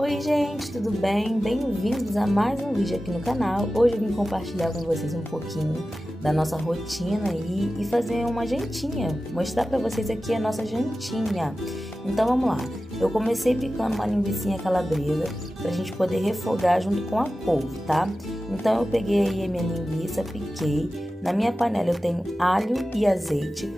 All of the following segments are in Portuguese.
Oi gente, tudo bem? Bem-vindos a mais um vídeo aqui no canal. Hoje eu vim compartilhar com vocês um pouquinho da nossa rotina aí e fazer uma jantinha, mostrar para vocês aqui a nossa jantinha. Então vamos lá, eu comecei picando uma linguiça calabresa pra gente poder refogar junto com a couve, tá? Então eu peguei aí a minha linguiça, piquei, na minha panela eu tenho alho e azeite,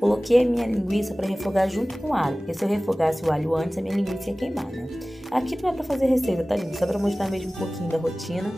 Coloquei a minha linguiça para refogar junto com o alho, porque se eu refogasse o alho antes, a minha linguiça ia queimar, né? Aqui não é para fazer receita, tá, gente? Só para mostrar mesmo um pouquinho da rotina.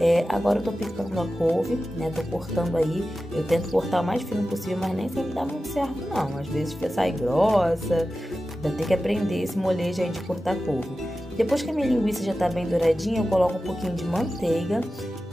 É, agora eu tô picando a couve, né? Tô cortando aí. Eu tento cortar o mais fino possível, mas nem sempre dá muito certo, não. Às vezes sai grossa, ainda tem que aprender esse molejo aí de cortar couve. Depois que a minha linguiça já tá bem douradinha, eu coloco um pouquinho de manteiga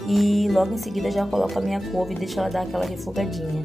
e logo em seguida já coloco a minha couve e deixo ela dar aquela refogadinha.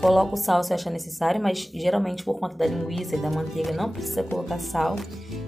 Coloco sal se achar necessário, mas geralmente por conta da linguiça e da manteiga não precisa colocar sal.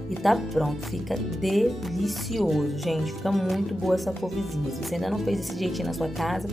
E tá pronto, fica delicioso, gente. Fica muito boa essa couvezinha. Se você ainda não fez esse jeitinho na sua casa,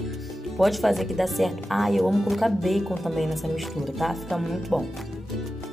pode fazer que dá certo. Ah, eu amo colocar bacon também nessa mistura, tá? Fica muito bom.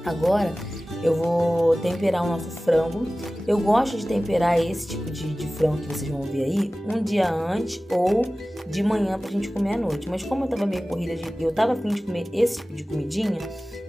Agora, eu vou temperar o nosso frango. Eu gosto de temperar esse tipo de, de frango que vocês vão ver aí um dia antes ou de manhã pra gente comer à noite. Mas como eu tava meio corrida de. Eu tava afim de comer esse tipo de comidinha,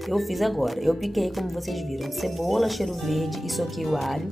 eu fiz agora. Eu piquei, como vocês viram, cebola, cheiro verde e soquei o alho.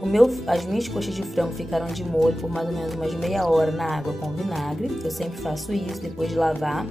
O meu, as minhas coxas de frango ficaram de molho por mais ou menos umas meia hora na água com vinagre. Eu sempre faço isso, depois de lavar,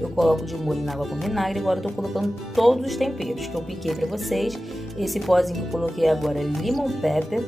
eu coloco de molho na água com vinagre. Agora eu tô colocando todos os temperos que eu piquei para vocês. Esse pozinho que eu coloquei agora é lemon pepper.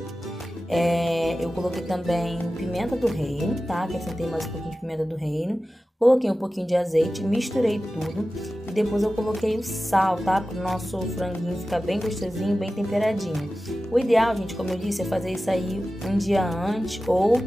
É, eu coloquei também pimenta do reino, tá? Acrescentei mais um pouquinho de pimenta do reino. Coloquei um pouquinho de azeite, misturei tudo. E depois eu coloquei o sal, tá? Para o nosso franguinho ficar bem gostosinho, bem temperadinho. O ideal, gente, como eu disse, é fazer isso aí um dia antes ou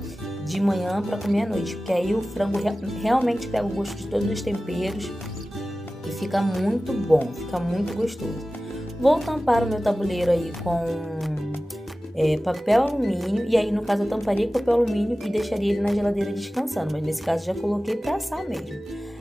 de manhã para comer à noite. Porque aí o frango realmente pega o gosto de todos os temperos e fica muito bom, fica muito gostoso. Vou tampar o meu tabuleiro aí com é, papel alumínio, e aí no caso eu tamparia com papel alumínio e deixaria ele na geladeira descansando, mas nesse caso já coloquei para assar mesmo.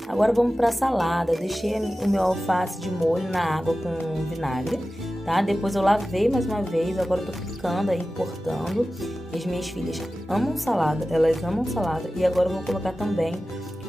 Agora vamos para a salada, deixei o meu alface de molho na água com vinagre, tá? Depois eu lavei mais uma vez, agora eu tô picando aí, cortando. As minhas filhas amam salada, elas amam salada, e agora eu vou colocar também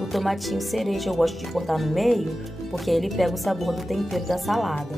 o tomatinho cereja, eu gosto de cortar no meio, porque ele pega o sabor do tempero da salada.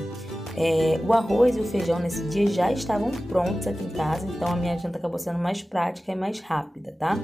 É, o arroz e o feijão nesse dia já estavam prontos aqui em casa, então a minha janta acabou sendo mais prática e mais rápida, tá?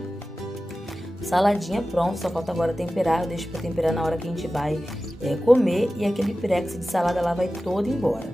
Saladinha pronta, só falta agora temperar. Eu deixo para temperar na hora que a gente vai é, comer e aquele pirex de salada lá vai todo embora.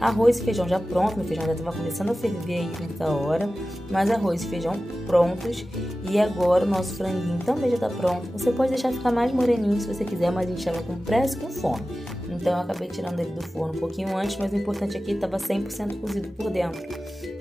Arroz e feijão já pronto, meu feijão já estava começando a ferver aí nessa hora, mas arroz e feijão prontos. E agora o nosso franguinho também já está pronto. Você pode deixar ficar mais moreninho se você quiser, mas a gente estava com pressa e com fome. Então eu acabei tirando ele do forno um pouquinho antes, mas o importante aqui estava 100% cozido por dentro.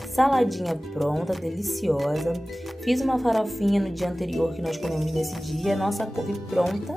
Saladinha pronta, deliciosa. Fiz uma farofinha no dia anterior que nós comemos nesse dia. Nossa couve pronta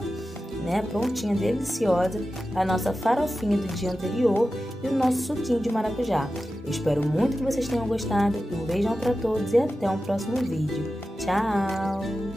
né? Prontinha, deliciosa, a nossa farofinha do dia anterior e o nosso suquinho de maracujá. Eu espero muito que vocês tenham gostado. Um beijão para todos e até um próximo vídeo. Tchau!